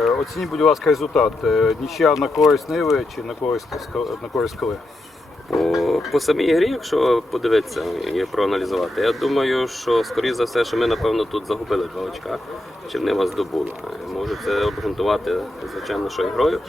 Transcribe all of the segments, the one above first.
Е, Оцініть, будь ласка, результат. Е, Нічия на користь Ниви чи на користь, на користь Скали? По, по самій грі, якщо подивитися і проаналізувати, я думаю, що скоріше за все, що ми напевно тут загубили два очка, чим вас здобули. Е, Можу це обґрунтувати, звичайно, що ігрою.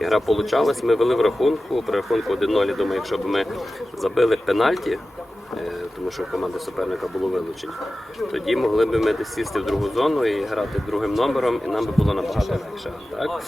Ігра получалась, ми вели в рахунку, при рахунку 1-0, думаю, якщо б ми забили пенальті, тому що команди суперника було вилучення, тоді могли б ми десь сісти в другу зону і грати другим номером, і нам би було набагато легше. Так?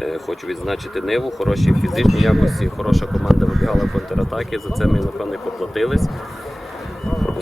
Е, Хочу відзначити Ниву, хороші фізичні якості, хороша команда вибігала в контратаки, за це ми, напевно, поплатились.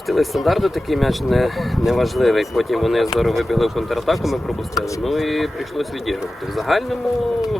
Пропустили стандарт, такий м'яч не, неважливий. Потім вони здорово вибігли в контратаку, ми пропустили. Ну і прийшлось відігрувати. В загальному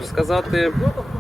сказати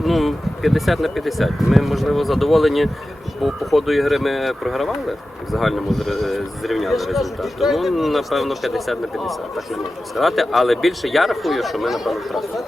ну, 50 на 50. Ми, можливо, задоволені, бо по ходу ігри ми програвали, в загальному зрівняли результат. Тому, напевно, 50 на 50, так і можна сказати. Але більше я рахую, що ми, напевно, втратили.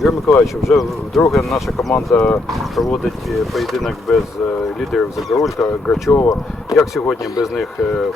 Юрій Миколаївич, вже вдруге наша команда проводить е, поєдинок без е, лідерів Загорулька, Грачова. Як сьогодні без них е.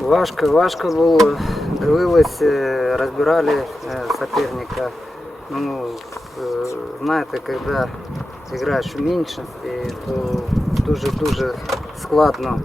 Важко, важко було. Дивились, е, розбирали соперника. Ну, е, знаєте, коли граєш меншості, то дуже-дуже складно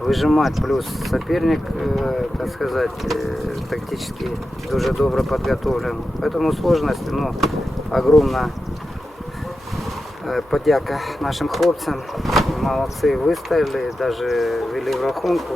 вижимати. Плюс соперник, е, так сказати, е, тактически дуже добре підготовлен. Поэтому сложность, ну, огромна. Е, Подяка нашим хлопцям. Молодці вистояли, даже вели в рахунку.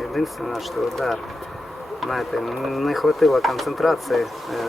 Єдине, що да, знаєте, не хватило концентрації е,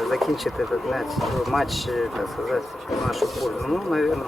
закінчити этот мяч, матч, е, так сказати, в нашу пользу. Ну, наверное,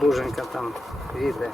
Буженька там видно.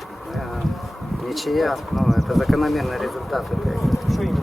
Нічия, ну, це закономірний результат. Это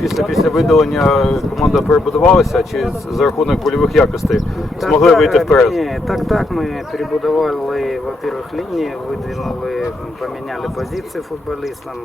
Після після видалення команда перебудувалася чи за рахунок больових якостей змогли Так, вийти вперед? Ні, так, так, ми перебудували, во-первых, лінії, видвинули, поміняли позиції футболістам.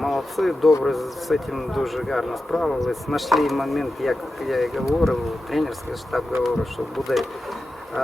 Молодці, добре з цим дуже гарно справились. Знайшли момент, як я і говорив, тренерський штаб говорив, що буде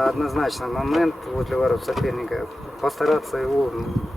однозначно момент возле ворот соперника, постаратися його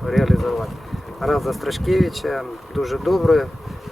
реалізувати. Раз за Страшкевича дуже добре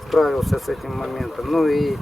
справився з цим моментом. Ну і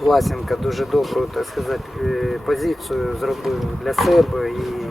Власенко дуже добру, так сказати, е, позицію зробив для себе і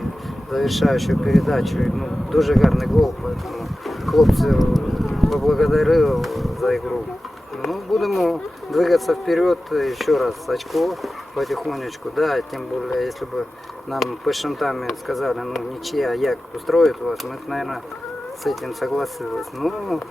завершаючу передачу. Ну, дуже гарний гол, тому хлопців поблагодарив за ігру. Ну, будемо двигатися вперед ще раз очко потихонечку, да, тем более, если бы нам першим таймі сказали, ну ничья, як устроит вас, мы, наверное, с этим согласились. Ну,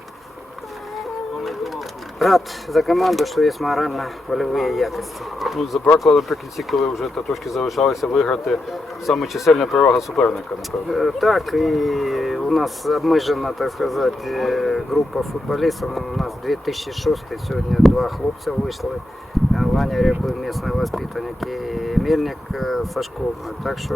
рад за команду, що є морально-вольові якості. Ну, забракло наприкінці, коли вже та трошки залишалося виграти саме чисельна перевага суперника, напевно. Е, Так, і у нас обмежена, так сказати, е, група футболістів. У нас 2006 сьогодні два хлопця вийшли. Е, Ваня Рябий, місний воспитанник і Мельник е, Сашко. Так що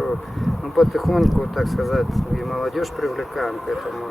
ну, потихоньку, так сказати, і молодежь привлекаємо к этому.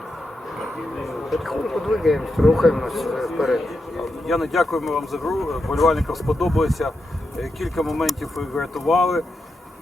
Потихоньку двигаємося, рухаємося вперед. Яна, дякуємо вам за гру. Вболівальникам сподобалося. Кілька моментів ви врятували.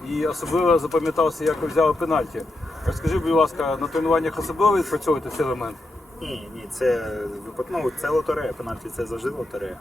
І особливо запам'ятався, як ви взяли пенальті. Розкажи, будь ласка, на тренуваннях особливо відпрацьовуєте цей елемент? Ні, ні, це випадково, це лотерея, пенальті це завжди лотерея.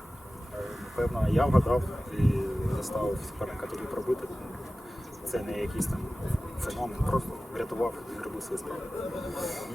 Е, Напевно, я вгадав і заставив суперника тоді пробити. Це не якийсь там феномен, просто врятував і зробив свою справу.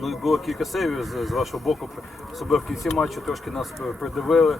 Ну і було кілька сейвів з, з вашого боку. Особливо в кінці матчу трошки нас придивили.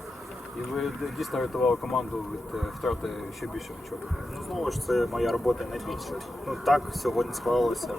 І ви дійсно рятували команду від е, втрати ще більше очок. Ну, знову ж це моя робота найбільше. Ну так, сьогодні склалося.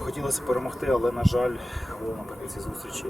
Хотілося перемогти, але, на жаль, гол наприкінці зустрічі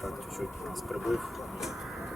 так чуть-чуть нас прибив.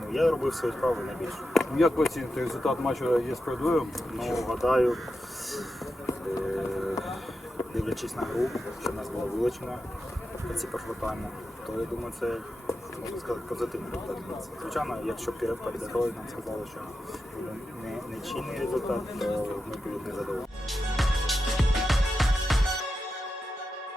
Тому я робив свою справу найбільше. Ну, Як ви оціните результат матчу є справедливим? Ну, гадаю, е, дивлячись на гру, що в нас була вилучена першого тайму, то я думаю, це можна сказати позитивний результат. Звичайно, якщо перед перед грою нам сказали, що буде не, не чинний результат, то ми б не задоволені.